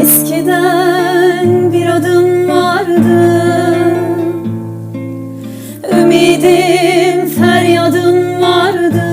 Eskiden bir adım vardı. Ümidim feryadım vardı.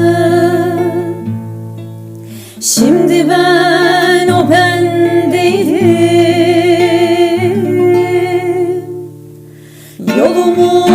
Şimdi ben o ben değilim Yolumu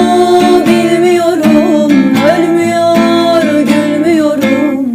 bilmiyorum Ölmüyor gülmüyorum.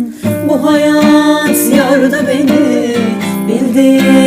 Bu hayat yordu beni Bildiğin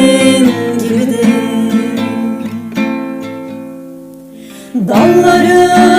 Dalları